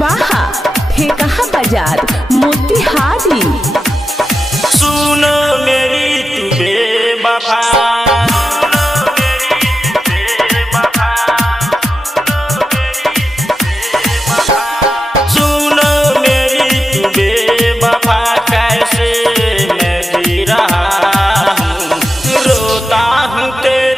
बाहा। फेकहा बाज़ार? मोतिहारी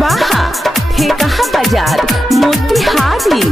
बाहा कुशवाहा ठेकहा बाज़ार मोतिहारी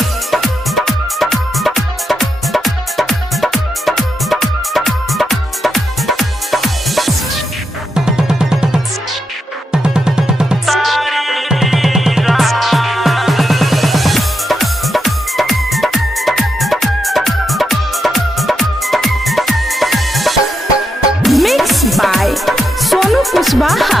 बाहा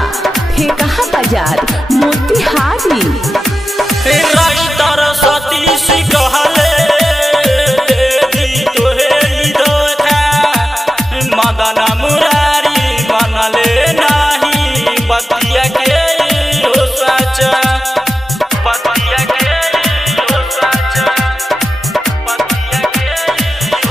हे कहा बाज़ार